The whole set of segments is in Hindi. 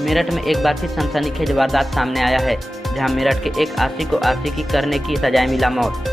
मेरठ में एक बार फिर सनसनीखेज वारदात सामने आया है, जहाँ मेरठ के एक आशी को आशिकी करने की सजाए मिला मौत।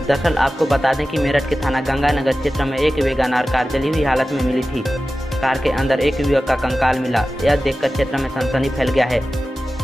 दरअसल आपको बता दें कि मेरठ के थाना गंगानगर क्षेत्र में एक वेगानार कार जली हुई हालत में मिली थी। कार के अंदर एक युवक का कंकाल मिला, यह देखकर क्षेत्र में सनसनी फैल गया है,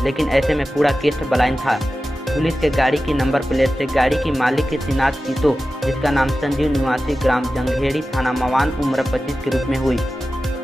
लेकिन ऐसे में पूरा केस ब्लाइंड था। पुलिस के गाड़ी की नंबर प्लेट से गाड़ी की मालिक की शिनाख्त की तो जिसका नाम संजीव निवासी ग्राम जंघेड़ी थाना मवान, उम्र 25 के रूप में हुई।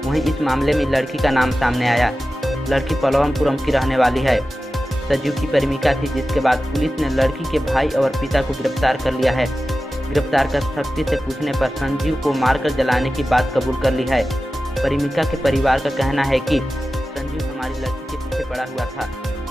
वहीं इस मामले में लड़की का नाम सामने आया। लड़की पलवनपुरम की रहने वाली है। सजीव की प्रेमिका थी, जिसके बाद पुलिस ने लड़की के भाई और पिता को गिरफ़्तार कर लिया है। गिरफ़्तार कर सख्ती से पूछने पर संजीव को मारकर जलाने की बात कबूल कर ली है। परिमिका के परिवार का कहना है कि संजीव हमारी लड़की के पीछे पड़ा हुआ था।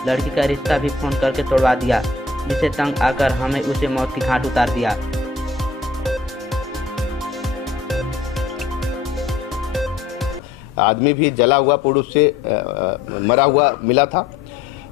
लड़की का रिश्ता भी फ़ोन करके तोड़वा दिया, जिसे तंग आकर हमें उसे मौत की घाट उतार दिया। आदमी भी जला हुआ पुरुष से मरा हुआ मिला था।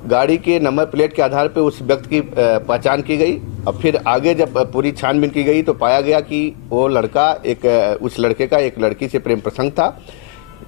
गाड़ी के नंबर प्लेट के आधार पर उस व्यक्ति की पहचान की गई। और फिर आगे जब पूरी छानबीन की गई तो पाया गया कि वो लड़का एक उस लड़के का एक लड़की से प्रेम प्रसंग था,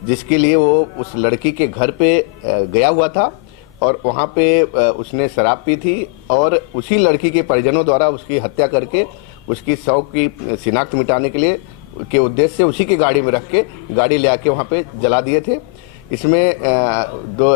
जिसके लिए वो उस लड़की के घर पे गया हुआ था और वहाँ पे उसने शराब पी थी और उसी लड़की के परिजनों द्वारा उसकी हत्या करके उसकी शव की शिनाख्त मिटाने के लिए के उद्देश्य से उसी की गाड़ी में रख के गाड़ी ले आके वहाँ पे जला दिए थे। इसमें दो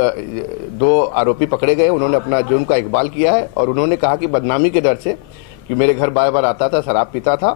दो आरोपी पकड़े गए। उन्होंने अपना जुर्म का इकबाल किया है और उन्होंने कहा कि बदनामी के डर से कि मेरे घर बार बार आता था, शराब पीता था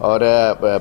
और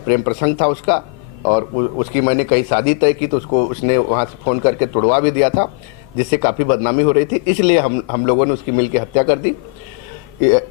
प्रेम प्रसंग था उसका और उसकी मैंने कहीं शादी तय की तो उसको उसने वहाँ से फ़ोन करके तोड़वा भी दिया था, जिससे काफ़ी बदनामी हो रही थी। इसलिए हम हम लोगों ने उसकी मिल हत्या कर दी।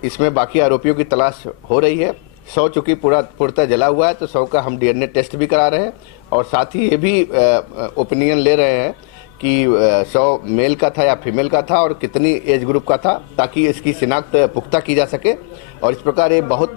इसमें बाकी आरोपियों की तलाश हो रही है। शव चूँकि पूरा पूर्णतः जला हुआ है तो सौ का हम डीएनए टेस्ट भी करा रहे हैं और साथ ही ये भी ओपिनियन ले रहे हैं कि सौ मेल का था या फीमेल का था और कितनी एज ग्रुप का था ताकि इसकी शिनाख्त पुख्ता की जा सके। और इस प्रकार ये बहुत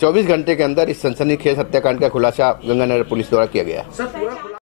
चौबीस घंटे के अंदर इस सनसनीखेज हत्याकांड का खुलासा गंगानगर पुलिस द्वारा किया गया है।